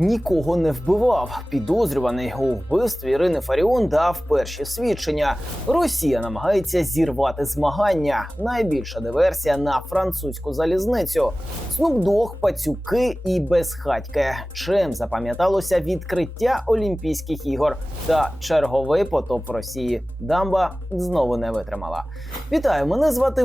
нікого не вбивав. Підозрюваний у вбивстві Ірини Фаріон дав перші свідчення. Росія намагається зірвати змагання. Найбільша диверсія на французьку залізницю. Снупдог, пацюки і безхатьки. Чим запам'яталося відкриття Олімпійських ігор та черговий потоп в Росії. Дамба знову не витримала. Вітаю, мене звати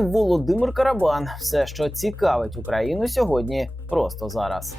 Володимир Карабан. Все, що цікавить Україну сьогодні, просто зараз.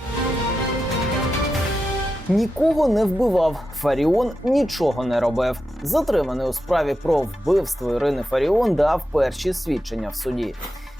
Нікого не вбивав. Фаріон нічого не робив. Затриманий у справі про вбивство Ірини Фаріон дав перші свідчення в суді.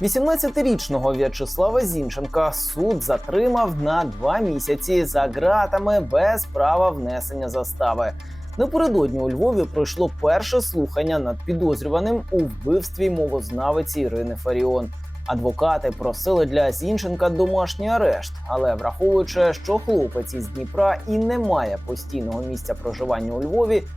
18-річного В'ячеслава Зінченка суд затримав на два місяці за ґратами без права внесення застави. Напередодні у Львові пройшло перше слухання над підозрюваним у вбивстві мовознавиці Ірини Фаріон. Адвокати просили для Зінченка домашній арешт, але враховуючи, що хлопець із Дніпра і не має постійного місця проживання у Львові,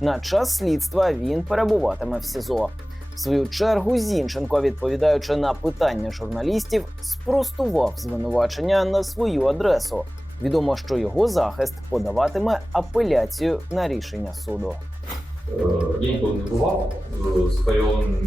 на час слідства він перебуватиме в СІЗО. В свою чергу Зінченко, відповідаючи на питання журналістів, спростував звинувачення на свою адресу. Відомо, що його захист подаватиме апеляцію на рішення суду. Е, Я ніколи не бував. Е, З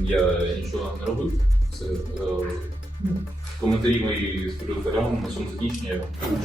я нічого не робив. Це е, коментарі мої з Фаріону на цьому закінчення.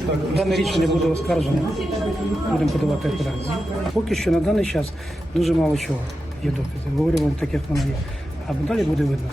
Так, дане рішення буде оскаржено. Будемо подавати апеляцію. Поки що на даний час дуже мало чого є доказів. Говорю вам так, як воно є. А далі буде видно.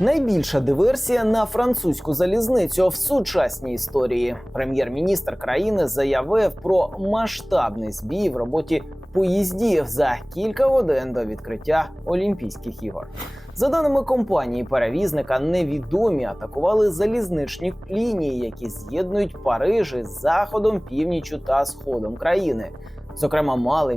Найбільша диверсія на французьку залізницю в сучасній історії. Прем'єр-міністр країни заявив про масштабний збій в роботі поїздів за кілька годин до відкриття Олімпійських ігор. За даними компанії перевізника, невідомі атакували залізничні лінії, які з'єднують Париж із заходом, північю та сходом країни. Зокрема, мали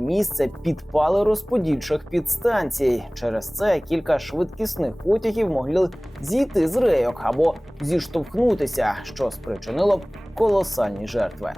місце підпали розподільчих підстанцій. Через це кілька швидкісних потягів могли зійти з рейок або зіштовхнутися, що спричинило б колосальні жертви.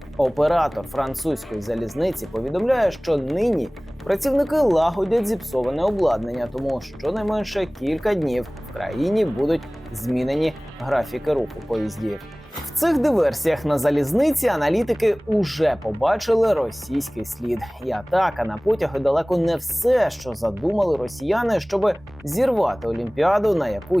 Оператор французької залізниці повідомляє, що нині працівники лагодять зіпсоване обладнання, тому щонайменше кілька днів в країні будуть змінені графіки руху поїздів. В цих диверсіях на залізниці аналітики уже побачили російський слід. І атака на потяги далеко не все, що задумали росіяни, щоб зірвати олімпіаду, на яку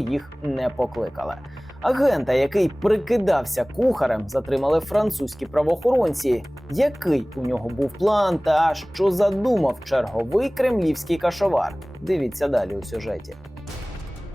їх не покликали. Агента, який прикидався кухарем, затримали французькі правоохоронці. Який у нього був план та що задумав черговий кремлівський кашовар? Дивіться далі у сюжеті.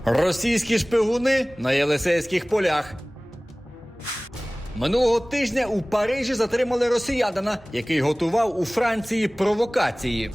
Російські шпигуни на Єлисейських полях. Минулого тижня у Парижі затримали росіянина, який готував у Франції провокації.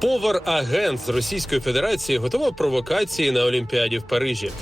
Повар-агент з Російської Федерації готував провокації на Олімпіаді в Парижі.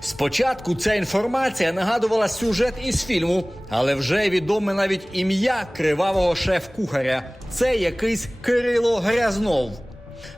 Спочатку ця інформація нагадувала сюжет із фільму, але вже відоме навіть ім'я кривавого шеф-кухаря. Це якийсь Кирило Грязнов.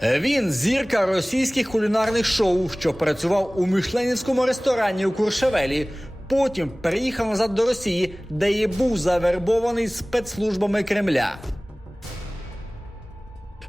Він зірка російських кулінарних шоу, що працював у мишленівському ресторані у Куршевелі. Потім переїхав назад до Росії, де і був завербований спецслужбами Кремля.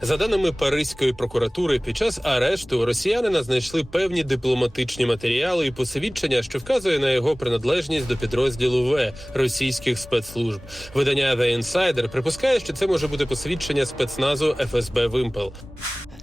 За даними Паризької прокуратури, під час арешту росіянина знайшли певні дипломатичні матеріали і посвідчення, що вказує на його приналежність до підрозділу В російських спецслужб. Видання The Insider припускає, що це може бути посвідчення спецназу ФСБ Вимпел.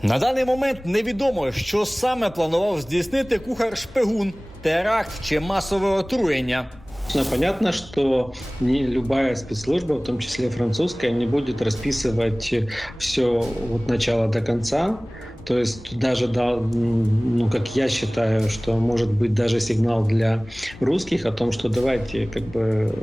На даний момент невідомо, що саме планував здійснити кухар шпигун, теракт чи масове отруєння. Ну, Понятно, что не любая спецслужба, в том числе французская, не будет расписывать все от начала до конца. То есть даже, да, м, ну, как я считаю, что может быть даже сигнал для русских о том, что давайте как бы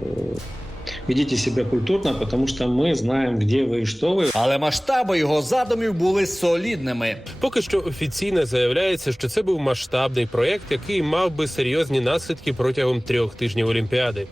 э, ведите себя культурно, потому что мы знаем, где вы и что вы. Але масштаби його задумів були солідними. Поки що офіційно заявляється, що це був масштабний проєкт, який мав би серйозні наслідки протягом трьох тижнів Олімпіади.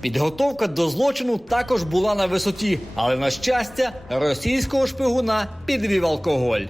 Підготовка до злочину також була на висоті, але на щастя, російського шпигуна підвів алкоголь.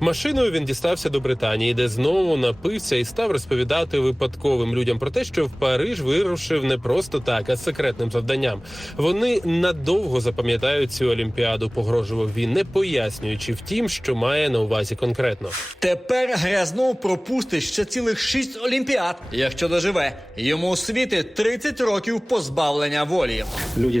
Машиною він дістався до Британії, де знову напився і став розповідати випадковим людям про те, що в Париж вирушив не просто так, а з секретним завданням. Вони надовго запам'ятають цю олімпіаду. Погрожував він, не пояснюючи втім, що має на увазі конкретно. Тепер Грязнов пропустить ще цілих шість олімпіад, якщо доживе. Йому світить 30 років позбавлення волі. Люди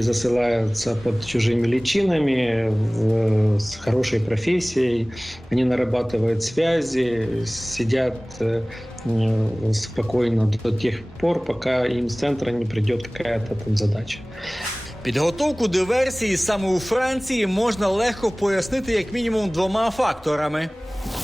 засылаются под чужими личинами, в- с хорошей профессией, они нарабатывают связи, сидят э, э, спокойно до тех пор, пока им с центра не придет какая-то там задача. Підготовку диверсії саме у Франції можна легко пояснити як мінімум двома факторами.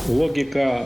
Логика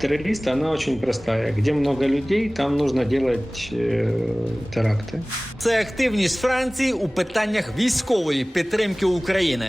террориста, она очень простая. Где много людей, там нужно делать э, теракты. Це активність Франції у питаннях військової підтримки України.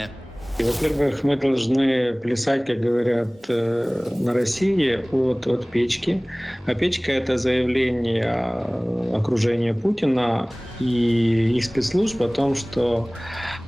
И, Во-первых, мы должны плясать, как говорят, э, на России от, от печки. А печка – это заявление э, окружения Путина и их спецслужб о том, что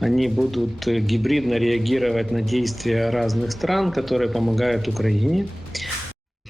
они будут э, гибридно реагировать на действия разных стран, которые помогают Украине.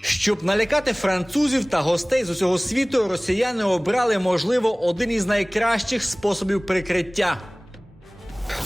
Щоб налякати французів та гостей з усього світу, росіяни обрали, можливо, один із найкращих способів прикриття.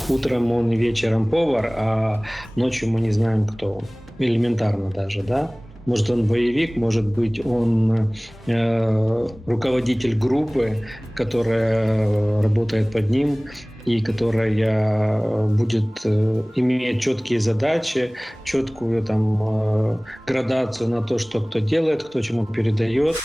Утром он и вечером повар, а ночью мы не знаем, кто он. Элементарно даже, да? Может, он боевик, может быть, он э, руководитель группы, которая работает под ним и которая будет э, иметь четкие задачи, четкую там э, градацию на то, что кто делает, кто чему передает.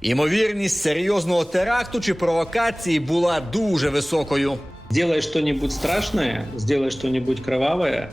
Імовірність серйозного теракту чи провокації була дуже високою. Сделай что-нибудь страшное, сделай что-нибудь кровавое,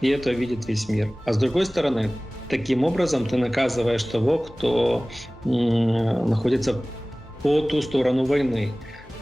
и это видит весь мир. А с другой стороны, таким образом ты наказываешь того, кто м, находится по ту сторону войны,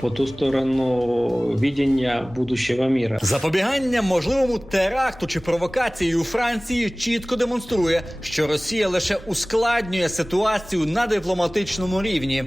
по ту сторону видения будущего мира. Запобігання можливому теракту чи провокації у Франції чітко демонструє, що Росія лише ускладнює ситуацію на дипломатичному рівні.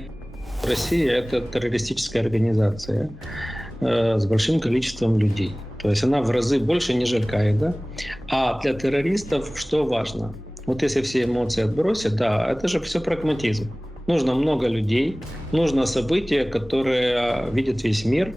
Россия – это террористическая организация э, с большим количеством людей. То есть она в разы больше, нежели Аль-Каида. А для террористов что важно? Вот если все эмоции отбросить, да, это же все прагматизм. Нужно много людей, нужно событие, которое видит весь мир,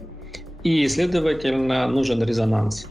и, следовательно, нужен резонанс.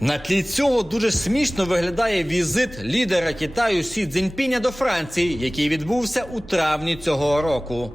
На тлі цього дуже смішно виглядає візит лідера Китаю Сі Цзіньпіня до Франції, який відбувся у травні цього року.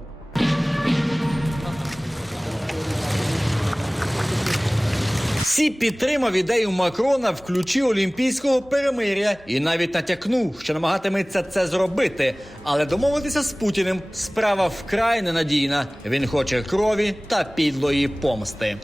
Підтримав ідею Макрона в ключі олімпійського перемиря і навіть натякнув, що намагатиметься це зробити. Але домовитися з Путіним справа вкрай ненадійна. Він хоче крові та підлої помсти.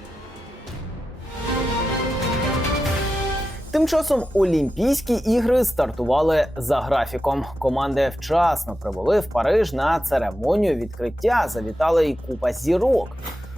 Тим часом Олімпійські ігри стартували за графіком. Команди вчасно прибули в Париж на церемонію відкриття. Завітали і купа зірок.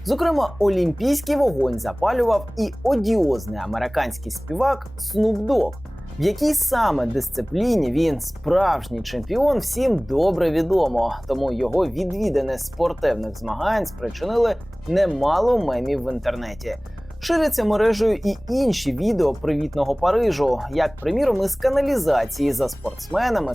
Зокрема, олімпійський вогонь запалював і одіозний американський співак Snoop Dogg. В якій саме дисципліні він справжній чемпіон, всім добре відомо. Тому його відвідини спортивних змагань спричинили немало мемів в інтернеті. Ширяться мережею і інші відео привітного Парижу, як приміром із каналізації за спортсменами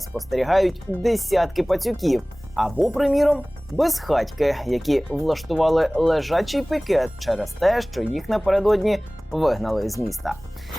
спостерігають десятки пацюків, або, приміром, безхатьки, які влаштували лежачий пікет через те, що їх напередодні вигнали з міста.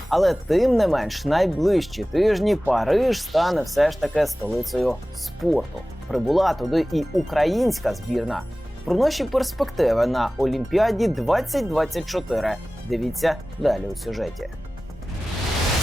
Але тим не менш, найближчі тижні Париж стане все ж таки столицею спорту. Прибула туди і українська збірна. Про наші перспективи на Олімпіаді 2024 дивіться далі у сюжеті.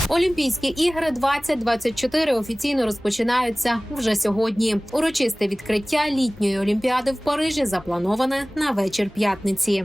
Олімпійські ігри 2024 офіційно розпочинаються вже сьогодні. Урочисте відкриття літньої олімпіади в Парижі заплановане на вечір п'ятниці.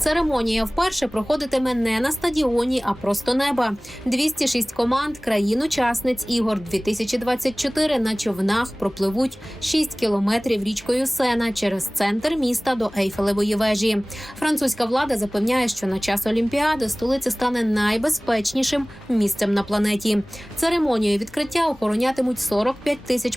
Церемонія вперше проходитиме не на стадіоні, а просто неба. 206 команд країн-учасниць ігор 2024 на човнах пропливуть 6 кілометрів річкою Сена через центр міста до Ейфелевої вежі. Французька влада запевняє, що на час Олімпіади столиця стане найбезпечнішим місцем на планеті. Церемонію відкриття охоронятимуть 45 тисяч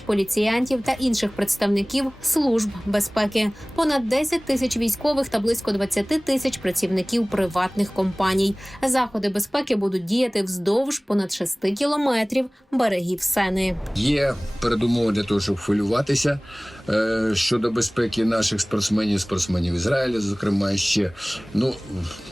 поліціянтів та інших представників служб безпеки, понад 10 тисяч військових та близько 20 тисяч тисяч працівників приватних компаній. Заходи безпеки будуть діяти вздовж понад 6 кілометрів берегів Сени. Є передумови для того, щоб хвилюватися е, щодо безпеки наших спортсменів, спортсменів Ізраїля, зокрема ще ну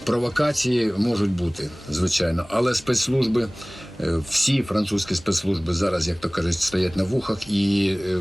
провокації можуть бути, звичайно, але спецслужби. е, Всі французькі спецслужби зараз, як то кажуть, стоять на вухах, і, е,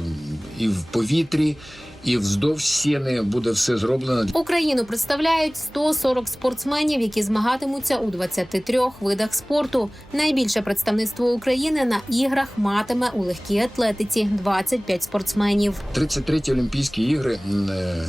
і в повітрі, і вздовж сіни буде все зроблено Україну представляють 140 спортсменів, які змагатимуться у 23 видах спорту. Найбільше представництво України на іграх матиме у легкій атлетиці 25 спортсменів. 33-ті Олімпійські ігри е,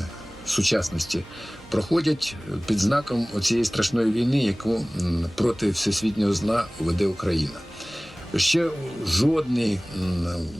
сучасності проходять під знаком цієї страшної війни, яку проти всесвітнього зла веде Україна. Ще жодний,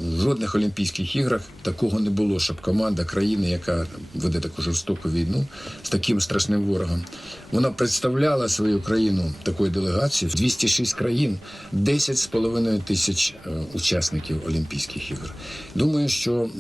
в жодних Олімпійських іграх такого не було, щоб команда країни, яка веде таку жорстоку війну з таким страшним ворогом, вона представляла свою країну такою делегацією 206 країн, 10,5 тисяч е, учасників Олімпійських ігор. Думаю, що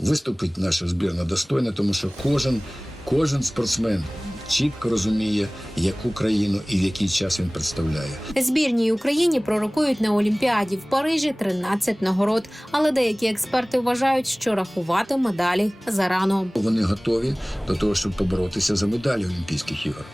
виступить наша збірна достойно, тому що кожен, кожен спортсмен чітко розуміє, яку країну і в який час він представляє. Збірній Україні пророкують на Олімпіаді в Парижі 13 нагород. Але деякі експерти вважають, що рахувати медалі зарано. Вони готові до того, щоб поборотися за медалі Олімпійських ігор.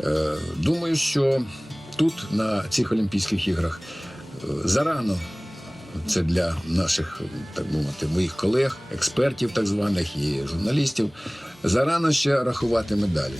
Е, Думаю, що тут, на цих Олімпійських іграх, е, зарано. Це для наших, так би мовити, моїх колег, експертів, так званих і журналістів. Зарано ще рахувати медалі.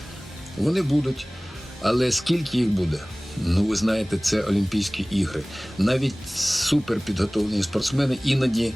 Вони будуть, але скільки їх буде? Ну, ви знаєте, це Олімпійські ігри. Навіть суперпідготовлені спортсмени іноді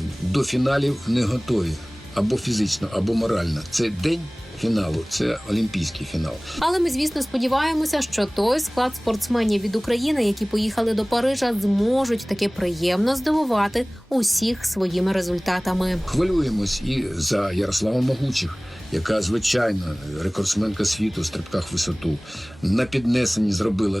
до фіналів не готові або фізично, або морально. Це день фіналу, це олімпійський фінал. Але ми, звісно, сподіваємося, що той склад спортсменів від України, які поїхали до Парижа, зможуть таки приємно здивувати усіх своїми результатами. Хвилюємось і за Ярослава Могучих, яка звичайно рекордсменка світу в стрибках висоту. На піднесенні зробила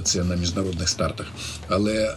це на міжнародних стартах. Але е,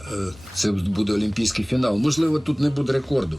це буде олімпійський фінал. Можливо, тут не буде рекорду,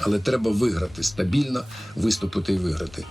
але треба виграти стабільно, виступити і виграти.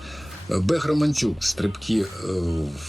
Бех Романчук, стрибки е,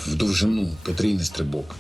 в довжину, потрійний стрибок.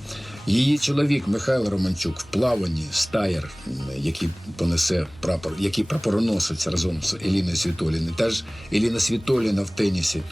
Її чоловік Михайло Романчук в плаванні стаєр, який понесе прапор, який прапороноситься разом з Еліною Світоліною. Та ж Еліна Світоліна в тенісі.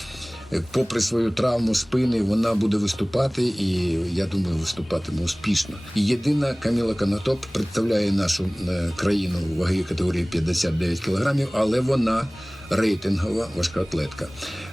Е, Попри свою травму спини, вона буде виступати, і я думаю, виступатиме успішно. І єдина Каміла Канатоп представляє нашу е, країну ваговій категорії 59 кілограмів, але вона рейтингова важкоатлетка.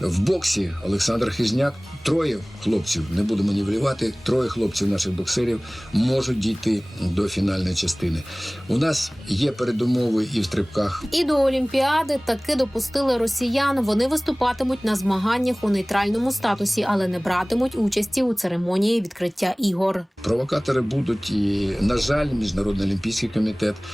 В боксі Олександр Хижняк. Троє хлопців, не будемо нівелювати, троє хлопців наших боксерів можуть дійти до фінальної частини. У нас є передумови і в стрибках І до Олімпіади таки допустили росіян. Вони виступатимуть на змаганнях у нейтральному статусі, але не братимуть участі у церемонії відкриття ігор. Провокатори будуть, і на жаль, міжнародний олімпійський комітет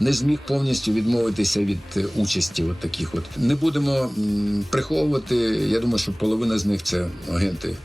не зміг повністю відмовитися від е, участі. От таких от не будемо м, приховувати. Я думаю, що половина з них це агенти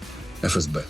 ФСБ.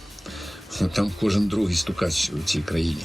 Там кожен другий стукач у цій країні.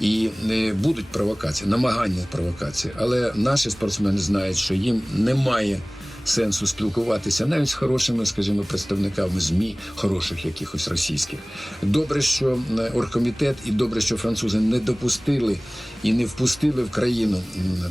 І е, будуть провокації, намагання провокації. Але наші спортсмени знають, що їм немає сенсу спілкуватися навіть з хорошими, скажімо, представниками ЗМІ, хороших якихось російських. Добре, що е, оргкомітет, і добре, що французи не допустили і не впустили в країну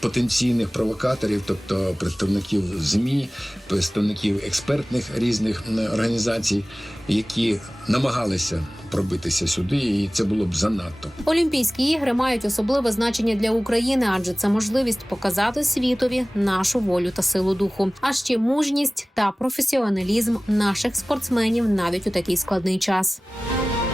потенційних провокаторів, тобто представників ЗМІ, представників експертних різних організацій, які намагалися пробитися сюди, і це було б занадто. Олімпійські ігри мають особливе значення для України, адже це можливість показати світові нашу волю та силу духу, а ще мужність та професіоналізм наших спортсменів навіть у такий складний час.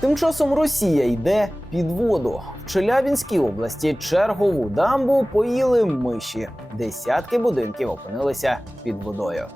Тим часом Росія йде під воду. В Челябінській області чергову дамбу поїли миші. Десятки будинків опинилися під водою.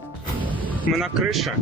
Мы на крыше.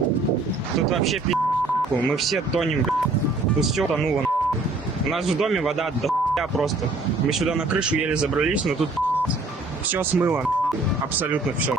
Тут вообще пи***. Мы все тонем, бля. Тут все тонуло. нахуй. У нас в доме вода до хуя просто. Мы сюда на крышу еле забрались, но тут все смыло. нахуй. Абсолютно все.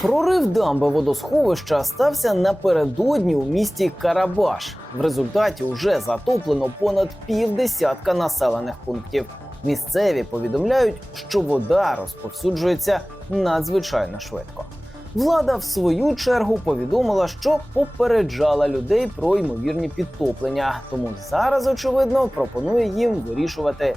Прорив дамби водосховища стався напередодні у місті Карабаш. В результаті вже затоплено понад півдесятка населених пунктів. Місцеві повідомляють, що вода розповсюджується надзвичайно швидко. Влада, в свою чергу, повідомила, що попереджала людей про ймовірні підтоплення. Тому зараз, очевидно, пропонує їм вирішувати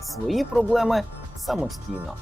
свої проблеми самостійно.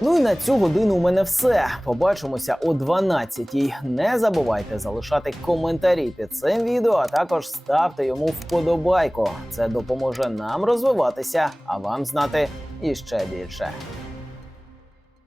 Ну і на цю годину у мене все. Побачимося о 12-й. Не забувайте залишати коментарі під цим відео, а також ставте йому вподобайку. Це допоможе нам розвиватися, а вам знати іще більше.